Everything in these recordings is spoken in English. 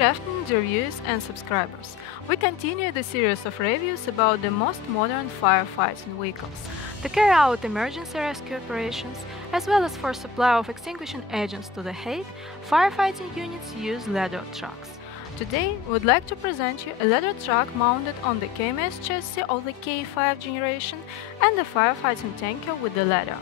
dear viewers and subscribers. We continue the series of reviews about the most modern firefighting vehicles to carry out emergency rescue operations, as well as for supply of extinguishing agents to the Hague, firefighting units use ladder trucks. Today, we would like to present you a ladder truck mounted on the KAMAZ chassis of the K5 generation and a firefighting tanker with the ladder.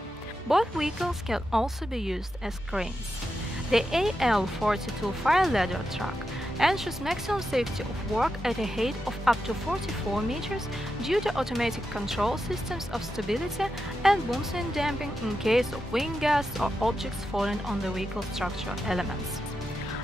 Both vehicles can also be used as cranes. The AL42 fire ladder truck ensures maximum safety of work at a height of up to 44 meters due to automatic control systems of stability and boom scene damping in case of wind gusts or objects falling on the vehicle structural elements.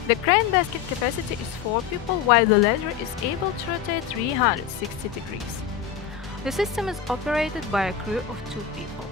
The crane basket capacity is 4 people while the ladder is able to rotate 360 degrees. The system is operated by a crew of 2 people.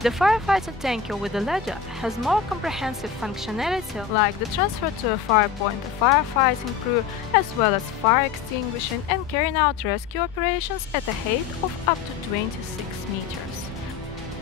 The firefighting tanker with the ladder has more comprehensive functionality like the transfer to a fire point of firefighting crew as well as fire extinguishing and carrying out rescue operations at a height of up to 26 meters.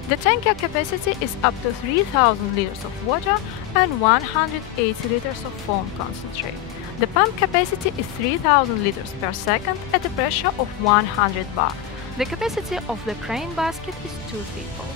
The tanker capacity is up to 3000 liters of water and 180 liters of foam concentrate. The pump capacity is 3000 liters per second at a pressure of 100 bar. The capacity of the crane basket is 2 people.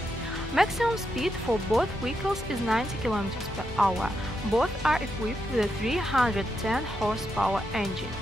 Maximum speed for both vehicles is 90 km per hour. Both are equipped with a 310 horsepower engine.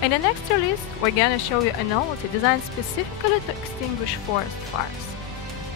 In the next release, we're gonna show you a novelty designed specifically to extinguish forest fires.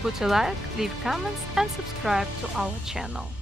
Put a like, leave comments and subscribe to our channel.